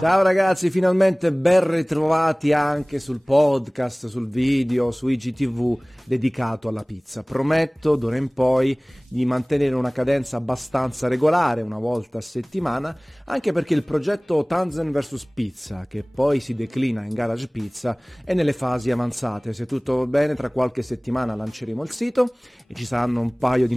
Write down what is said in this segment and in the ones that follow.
Ciao ragazzi, finalmente ben ritrovati anche sul podcast, sul video, su IGTV dedicato alla pizza. Prometto d'ora in poi di mantenere una cadenza abbastanza regolare, una volta a settimana, anche perché il progetto Tanzen vs Pizza, che poi si declina in Garage Pizza, è nelle fasi avanzate. Se tutto va bene, tra qualche settimana lanceremo il sito e ci saranno un paio di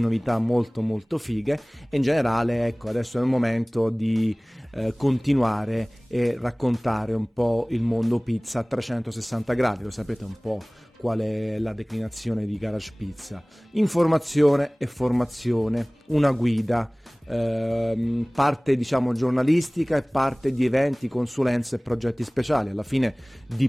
novità molto molto fighe e in generale, ecco, adesso è il momento di eh, continuare e raccontare un po' il mondo pizza a 360 gradi, lo sapete un po' qual è la declinazione di Garage Pizza. Informazione e formazione, una guida, ehm, parte diciamo giornalistica e parte di eventi, consulenze e progetti speciali. Alla fine di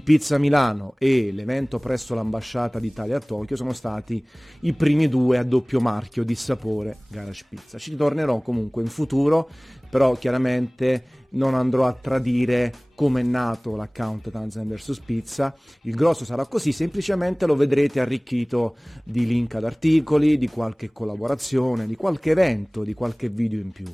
Pizza Milano e l'evento presso l'ambasciata d'Italia a Tokyo sono stati i primi due a doppio marchio di sapore Garage Pizza. Ci tornerò comunque in futuro, però chiaramente non andrò a tradire come è nato l'account Tanzan vs Pizza. Il grosso sarà così, semplicemente lo vedrete arricchito di link ad articoli, di qualche collaborazione, di qualche evento, di qualche video in più,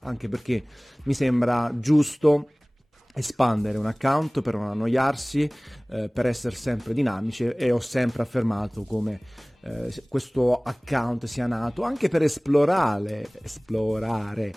anche perché mi sembra giusto espandere un account per non annoiarsi, eh, per essere sempre dinamici e ho sempre affermato come eh, questo account sia nato anche per esplorare, esplorare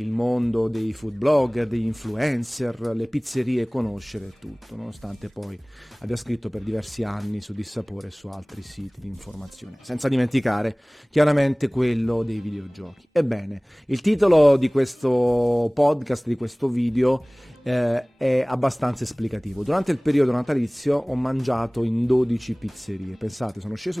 il mondo dei food blogger, degli influencer, le pizzerie, conoscere tutto, nonostante poi abbia scritto per diversi anni su Dissapore e su altri siti di informazione. Senza dimenticare chiaramente quello dei videogiochi. Ebbene, il titolo di questo podcast, di questo video, eh, è abbastanza esplicativo. Durante il periodo natalizio ho mangiato in 12 pizzerie. Pensate, sono sceso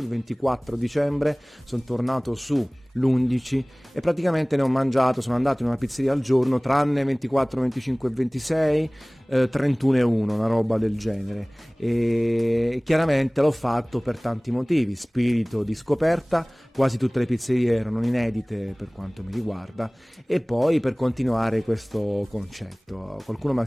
il 24 dicembre, sono tornato su l'11 e praticamente ne ho mangiato, sono andato in una pizzeria al giorno, tranne 24, 25 e 26, eh, 31 e 1, una roba del genere. E chiaramente l'ho fatto per tanti motivi, spirito di scoperta, quasi tutte le pizzerie erano inedite per quanto mi riguarda, e poi per continuare questo concetto. Qualcuno mi ha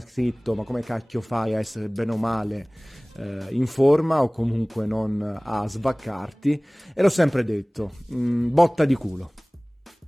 scritto, ma come cacchio fai a essere bene o male eh, in forma o comunque non a svaccarti? E l'ho sempre detto, mm, botta di culo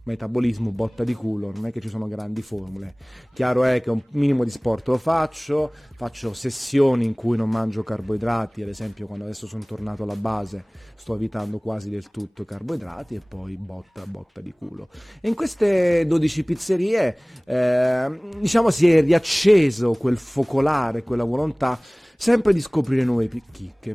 metabolismo botta di culo, non è che ci sono grandi formule. Chiaro è che un minimo di sport lo faccio, faccio sessioni in cui non mangio carboidrati, ad esempio quando adesso sono tornato alla base sto evitando quasi del tutto i carboidrati e poi botta, botta di culo. E in queste 12 pizzerie eh, diciamo si è riacceso quel focolare, quella volontà sempre di scoprire nuove chicche,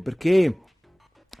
perché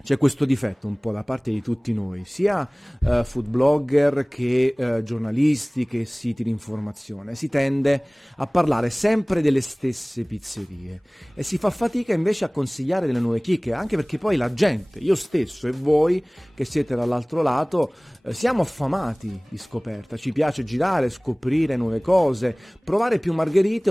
c'è questo difetto un po' da parte di tutti noi, sia uh, food blogger che uh, giornalisti che siti di informazione. Si tende a parlare sempre delle stesse pizzerie e si fa fatica invece a consigliare delle nuove chicche, anche perché poi la gente, io stesso e voi che siete dall'altro lato, uh, siamo affamati di scoperta, ci piace girare, scoprire nuove cose, provare più margherite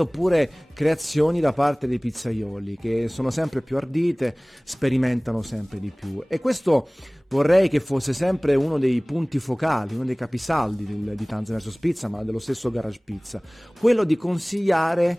oppure creazioni da parte dei pizzaioli che sono sempre più ardite, sperimentano sempre di più più. E questo vorrei che fosse sempre uno dei punti focali, uno dei capisaldi del, di Tanzania vs Pizza, ma dello stesso Garage Pizza, quello di consigliare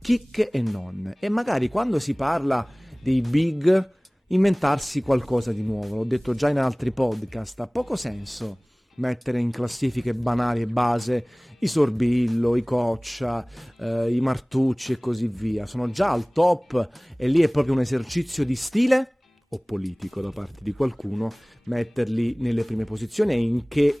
chicche e non. E magari quando si parla dei big, inventarsi qualcosa di nuovo. L'ho detto già in altri podcast, ha poco senso mettere in classifiche banali e base i Sorbillo, i Coccia, eh, i Martucci e così via. Sono già al top e lì è proprio un esercizio di stile o politico da parte di qualcuno, metterli nelle prime posizioni e in che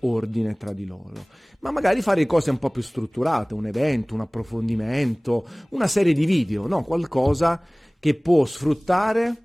ordine tra di loro. Ma magari fare cose un po' più strutturate, un evento, un approfondimento, una serie di video, no? qualcosa che può sfruttare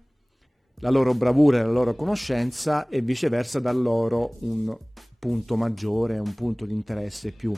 la loro bravura e la loro conoscenza e viceversa dar loro un punto maggiore, un punto di interesse più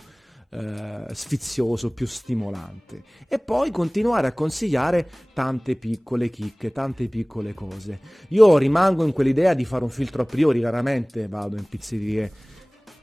eh, sfizioso, più stimolante. E poi continuare a consigliare tante piccole chicche, tante piccole cose. Io rimango in quell'idea di fare un filtro a priori, raramente vado in pizzerie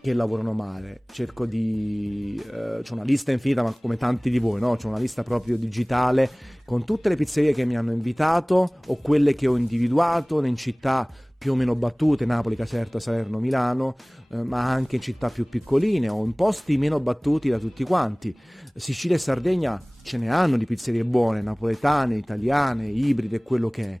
che lavorano male. Cerco di... Eh, c'è una lista infinita, ma come tanti di voi, no? C'è una lista proprio digitale con tutte le pizzerie che mi hanno invitato o quelle che ho individuato in città più o meno battute, Napoli, Caserta, Salerno, Milano, eh, ma anche in città più piccoline o in posti meno battuti da tutti quanti. Sicilia e Sardegna ce ne hanno di pizzerie buone, napoletane, italiane, ibride, quello che è,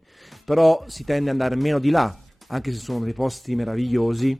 però si tende ad andare meno di là, anche se sono dei posti meravigliosi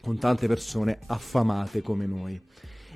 con tante persone affamate come noi.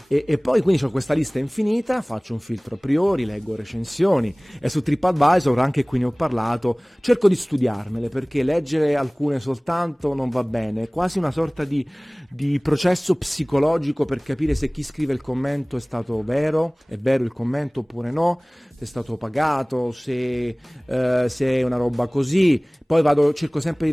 E, e, poi quindi ho questa lista infinita, faccio un filtro a priori, leggo recensioni e su TripAdvisor, anche qui ne ho parlato, cerco di studiarmele perché leggere alcune soltanto non va bene, è quasi una sorta di, di processo psicologico per capire se chi scrive il commento è stato vero, è vero il commento oppure no, se è stato pagato, se, eh, se è una roba così, poi vado, cerco sempre di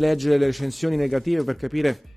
leggere le recensioni negative per capire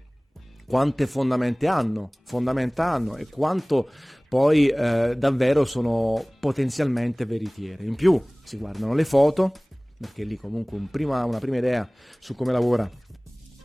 quante fondamenta hanno, fondamenta hanno e quanto poi eh, davvero sono potenzialmente veritiere. In più si guardano le foto, perché lì comunque un prima, una prima idea su come lavora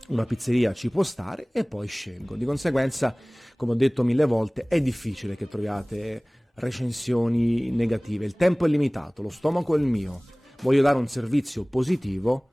una pizzeria ci può stare e poi scelgo. Di conseguenza, come ho detto mille volte, è difficile che troviate recensioni negative. Il tempo è limitato, lo stomaco è il mio. Voglio dare un servizio positivo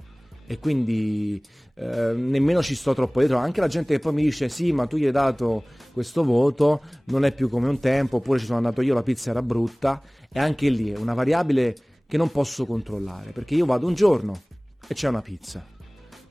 e quindi eh, nemmeno ci sto troppo dietro. Anche la gente che poi mi dice sì, ma tu gli hai dato questo voto, non è più come un tempo, oppure ci sono andato io, la pizza era brutta, e anche lì è una variabile che non posso controllare, perché io vado un giorno e c'è una pizza.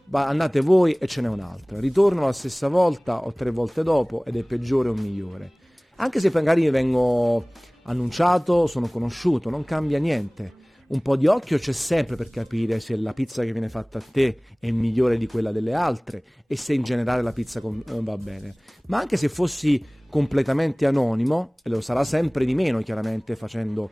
andate voi e ce n'è un'altra. Ritorno la stessa volta o tre volte dopo ed è peggiore o migliore. Anche se magari vengo annunciato, sono conosciuto, non cambia niente un po' di occhio c'è sempre per capire se la pizza che viene fatta a te è migliore di quella delle altre e se in generale la pizza con- eh, va bene. Ma anche se fossi completamente anonimo, e lo sarà sempre di meno chiaramente facendo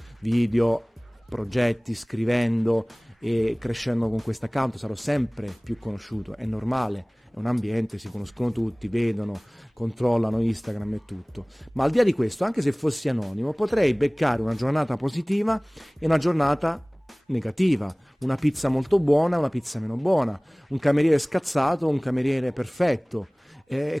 video, progetti, scrivendo e crescendo con questo account, sarò sempre più conosciuto, è normale, è un ambiente, si conoscono tutti, vedono, controllano Instagram e tutto. Ma al di là di questo, anche se fossi anonimo, potrei beccare una giornata positiva e una giornata negativa, una pizza molto buona, una pizza meno buona, un cameriere scazzato, un cameriere perfetto e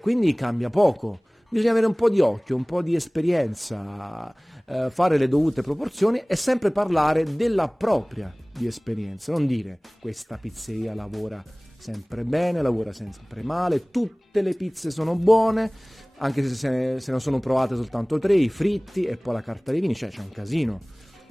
quindi cambia poco. Bisogna avere un po' di occhio, un po' di esperienza, eh, fare le dovute proporzioni e sempre parlare della propria di esperienza, non dire questa pizzeria lavora sempre bene, lavora sempre male, tutte le pizze sono buone, anche se, se, se ne sono provate soltanto tre, i fritti e poi la carta dei vini, cioè c'è un casino,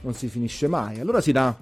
non si finisce mai. Allora si dà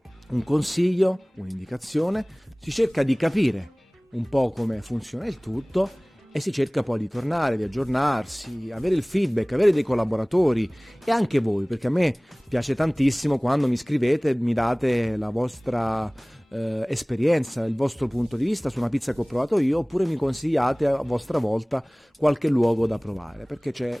un consiglio, un'indicazione, si cerca di capire un po' come funziona il tutto e si cerca poi di tornare, di aggiornarsi, avere il feedback, avere dei collaboratori e anche voi, perché a me piace tantissimo quando mi scrivete mi date la vostra eh, esperienza, il vostro punto di vista su una pizza che ho provato io, oppure mi consigliate a vostra volta qualche luogo da provare, perché c'è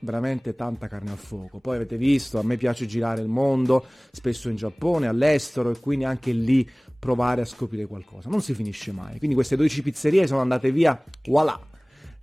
veramente tanta carne al fuoco. Poi avete visto, a me piace girare il mondo, spesso in Giappone, all'estero, e quindi anche lì provare a scoprire qualcosa. Non si finisce mai. Quindi queste 12 pizzerie sono andate via, voilà!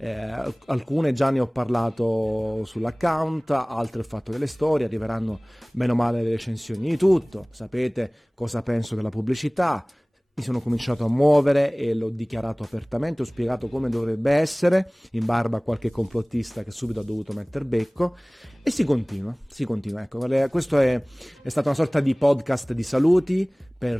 Eh, alcune già ne ho parlato sull'account, altre ho fatto delle storie, arriveranno meno male le recensioni di tutto, sapete cosa penso della pubblicità, mi sono cominciato a muovere e l'ho dichiarato apertamente, ho spiegato come dovrebbe essere, in barba a qualche complottista che subito ha dovuto metter becco, e si continua, si continua. Ecco, questo è, è stata una sorta di podcast di saluti per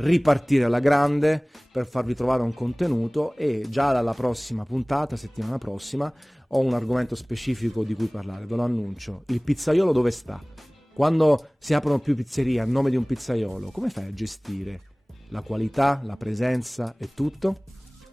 ripartire alla grande, per farvi trovare un contenuto e già dalla prossima puntata, settimana prossima, ho un argomento specifico di cui parlare, ve lo annuncio. Il pizzaiolo dove sta? Quando si aprono più pizzerie a nome di un pizzaiolo, come fai a gestire? La qualità, la presenza e tutto.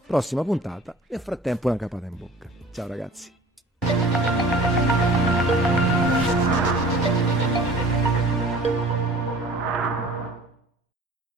Prossima puntata, nel frattempo una capata in bocca. Ciao ragazzi.